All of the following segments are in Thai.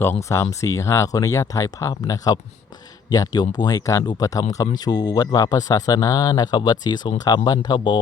สองสามสี่ห้าขออนุญาตถ่ายภาพนะครับญาติโยมผู้ให้การอุปถัมคำชู วัดวาพระศาสนานะครับ วัดศรีสงครามบ้านท่าบอ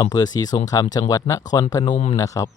อำเภอศรีสงครามจังหวัดนครพนมนะครับ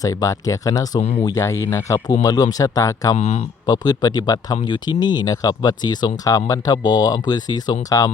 ใส่บาตรแก่คณะสงฆ์หมู่ใหญ่นะครับ ผู้มาร่วมชะตากรรมประพฤติปฏิบัติธรรมอยู่ที่นี่นะครับ วัดศรีสงครามบ้านท่าบออำเภอศรีสงคราม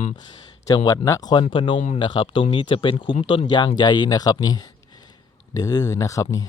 จังหวัดนครพนมนะครับ ตรงนี้จะเป็นคุ้มต้นยางใหญ่นะครับนี่เด้อนะครับนี่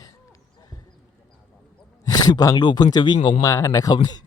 บางลูกเพิ่งจะวิ่งออกมานะครับนี่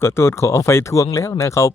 ก็โทษขออภัยทวงแล้วนะครับ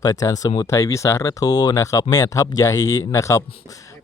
พระอาจารย์สมุทัยวิสารโทนะครับ แม่ทัพใหญ่นะครับ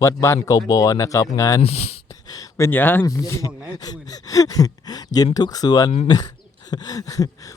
วัดบ้านเกาบอนะครับ งาน เป็นยังเย็นทุกส่วน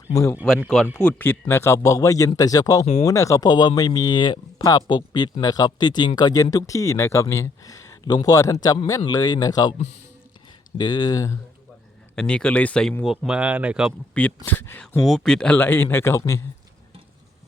เมื่อวันก่อนพูดผิดนะครับ บอกว่าเย็นแต่เฉพาะหูนะครับ เพราะว่าไม่มีผ้าปกปิดนะครับ ที่จริงก็เย็นทุกที่นะครับนี่ หลวงพ่อท่านจำแม่นเลยนะครับ เด้ออันนี้ก็เลยใส่หมวกมานะครับ ปิดหูปิดอะไรนะครับนี่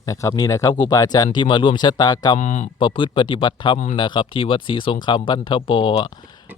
นะครับนี่นะครับครูบาอาจารย์ที่มาร่วมชะตากรรมประพฤติปฏิบัติธรรมนะครับ ที่วัดศรีสงครามบ้านทบอ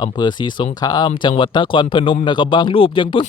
อำเภอศรีสงคราม จังหวัดนครพนมนะครับบางรูปยังเพิ่ง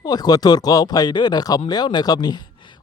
โอ้ยขอโทษขออภัยเด้อนะคำแล้วนะครับนี่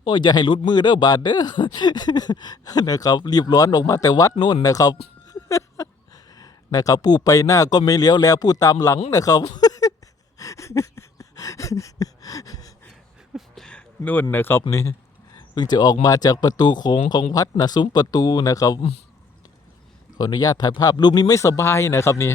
โอ้ยอย่าให้หลุดมือเด้อบาดเด้อนะครับ รีบร้อนออกมาแต่วัดนู่นนะครับ นะครับ ผู้ไปหน้าก็ไม่เลี้ยวแล้วผู้ตามหลังนะครับนู่นนะครับนี่เพิ่งจะออกมาจากประตูโขงของวัดนะซุ้มประตูนะครับขออนุญาตถ่ายภาพรูปนี้ไม่สบายนะครับนี่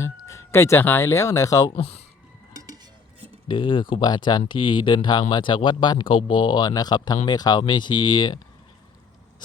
ใกล้จะหายแล้วนะครับ เด้อครูบาอาจารย์ที่เดินทางมาจากวัดบ้านเกาบอนะครับ ทั้งแม่ขาวแม่ชี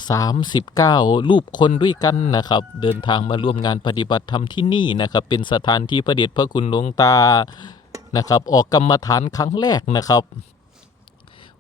39 รูปคนด้วยกันนะครับ เดินทางมาร่วมงานปฏิบัติธรรมที่นี่นะครับ เป็นสถานที่ประเดชพระคุณหลวงตานะครับ ออกกรรมฐานครั้งแรกนะครับ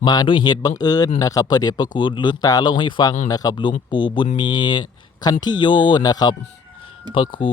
มาด้วยเหตุบังเอิญนะครับพระเดชพระคุณหลวงตาเล่าให้ฟังนะครับหลวงปู่บุญมีคันทิโยนะครับ พระครู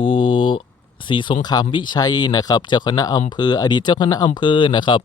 ศรีสงครามวิชัยนะครับเจ้าคณะอำเภออดีตเจ้าคณะอำเภอนะครับ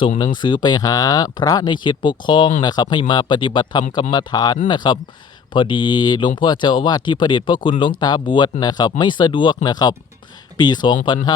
ส่งหนังสือไปหาพระในเขตปกครองนะครับ ให้มาปฏิบัติธรรมกรรมฐานนะครับ พอดีหลวงพ่อเจ้าอาวาสที่พระเดชพระคุณหลวงตาบวชนะครับ ไม่สะดวกนะครับปี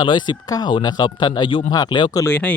2519 นะครับ ท่านอายุมากแล้วก็เลยให้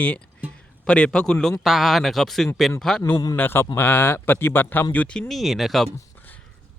พระเดชพระคุณหลวงตานะครับ ซึ่งเป็นพระนุ่มนะครับมาปฏิบัติธรรมอยู่ที่นี่นะครับ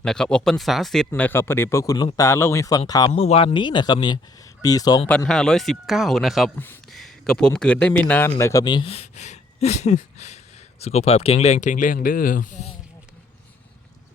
นะครับ ออกพรรษาเสร็จนะครับ พระเดชพระคุณหลวงตาเล่าให้ฟังถามเมื่อวานนี้นะครับนี่ ปี 2519 นะครับ กับผมเกิดได้ไม่นานนะครับนี่สุขภาพแข็งแรงแข็งแรงเด้อ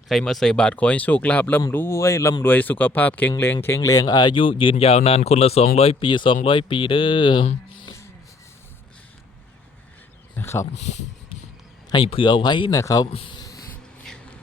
ใครมาใส่บาตรขอให้โชคลาภร่ำรวยร่ำรวยสุขภาพแข็งแรงแข็งแรงอายุยืนยาวนานคนละ 200 ปี 200 ปีเด้อนะครับ ให้เผื่อไว้นะครับ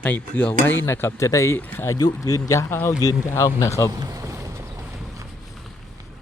ให้เผื่อไว้นะครับ จะได้อายุยืนยาวยืนยาวนะครับ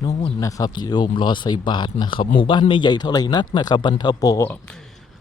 นู่นนะครับโยมรอใส่บาตรนะครับ หมู่บ้านไม่ใหญ่เท่าไหร่นักนะครับบันทโป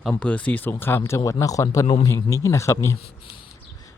อำเภอศรีสงครามจังหวัดนครพนมแห่งนี้นะครับนี่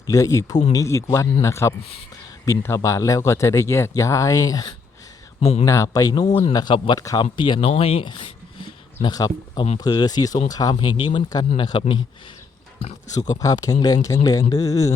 เหลืออีกพรุ่งนี้อีกวันนะครับ บินทบาทแล้วก็จะได้แยกย้าย มุ่งหน้าไปนู่นนะครับ วัดขามเปียน้อยนะครับอำเภอศรีสงครามแห่งนี้เหมือนกันนะครับนี่สุขภาพแข็งแรงแข็งแรงเด้อ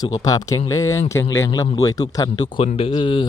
สุขภาพแข็งแรงแข็งแรงร่ำรวยทุกท่านทุกคนเด้อ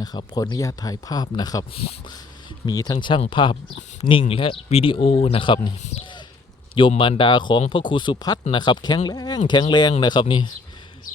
นะครับขออนุญาตถ่ายภาพนะครับ มีทั้งช่างภาพนิ่งและวิดีโอนะครับนี่โยมมารดาของพระครูสุพัฒน์นะครับ แข็งแรงแข็งแรงนะครับนี่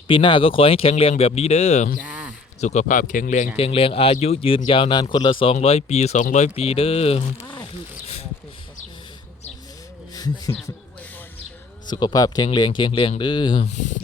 ปีหน้าก็ขอให้แข็งแรงแบบนี้เด้อจ้าสุขภาพแข็งแรงแข็งแรงอายุยืนยาวนานคนละ200ปี200ปีเด้อ สุขภาพแข็งแรงแข็งแรงเด้อ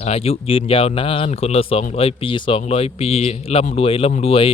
อายุยืนยาวนาน คนละ200ปี200ปีร่ำรวยร่ำรวย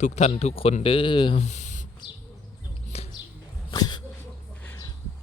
ทุกท่านทุกคนเด้อ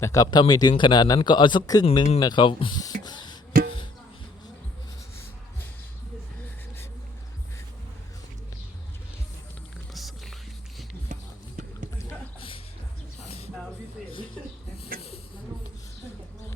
นะครับถ้าไม่ถึงขนาดนั้นก็เอาสักครึ่งหนึ่งนะครับ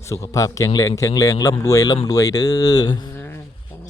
สุขภาพแข็งแรงแข็งแรงร่ำรวยร่ำรวยเด้อ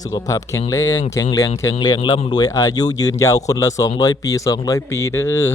สุขภาพแข็งแรงแข็งแรงแข็งแรงร่ำรวยอายุยืนยาวคนละสองร้อยปีสองร้อยปีเด้อ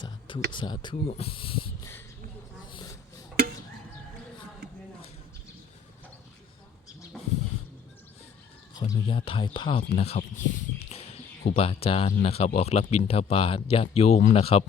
สาธุสาธุขออนุญาตถ่ายภาพนะครับครูบาอาจารย์นะครับ ออกรับบิณฑบาตญาติโยมนะครับ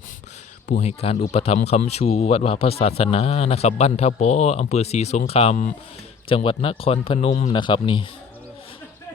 ผู้ให้การอุปถัมภ์คำชู วัดวาพระศาสนานะครับบ้านท่าปออำเภอศรีสงครามจังหวัดนครพนมนะครับนี่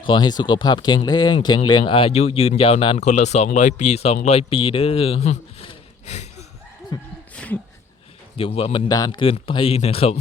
ขอให้สุขภาพแข็งแรงแข็งแรงอายุยืนยาวนานคนละ200ปี200ปีเด้อเดี๋ยวว่ามันดานเกินไปนะครับ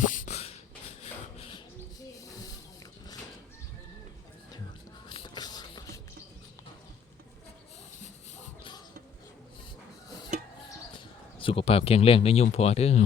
สุขภาพแข็งแรงนะโยมพอเด้อ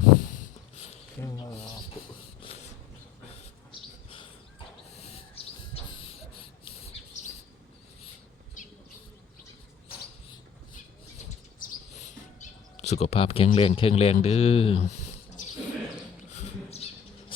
สุขภาพแข็งแรงแข็งแรงเด้อ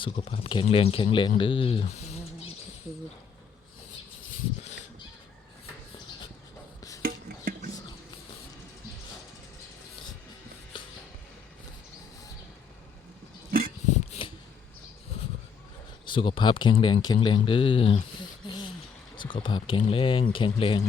สุขภาพแข็งแรงแข็งแรงเด้อ สุขภาพแข็งแรงแข็งแรงเด้อสุขภาพแข็งแรงแข็งแรง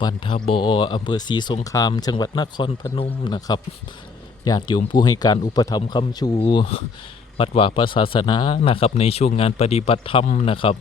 ปันทาบออำเภอศรีสงคราม จังหวัดนครพนมนะครับญาติโยมผู้ให้การอุปถัมภ์คำชู วัดว่าพระศาสนานะครับ ในช่วงงานปฏิบัติธรรมนะครับ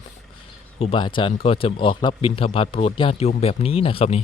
ครูบาอาจารย์ก็จะออกรับบิณฑบาตโปรดญาติโยมแบบนี้นะครับนี่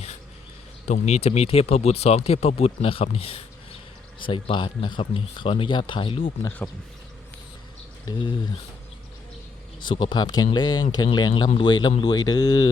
ตรงนี้จะมีเทพบุตรสองเทพบุตรนะครับนี่ ใส่บาตรนะครับนี่ขออนุญาตถ่ายรูปนะครับเด้อสุขภาพแข็งแรงแข็งแรงร่ำรวยร่ำรวยเด้อ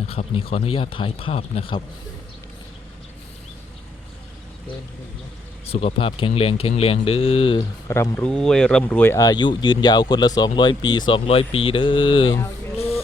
นะครับนี่ขออนุญาตถ่ายภาพนะครับ สุขภาพแข็งแรงแข็งแรงเด้อร่ำรวยร่ำรวยอายุยืนยาวคนละ 200 ปี 200 ปีเด้อเอาเยอะ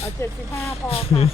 เอาเจ็ดสิบห้าพอค่ะ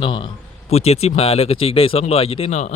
เนาะ ผู้เจ็ดสิบห้าแล้วก็จิกได้200อยู่ได้เนาะ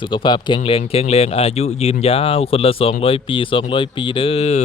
สุขภาพแข็งแรงแข็งแรงอายุยืนยาวคนละ200ปี200ปีเด้อ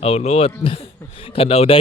เอาโลดคันเอาได้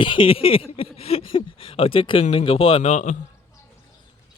เอาเจ๊ครึ่งหนึ่งกับพ่อเนาะ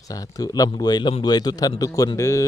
สาธุร่ำรวยร่ำรวยทุกท่านทุกคนเด้อ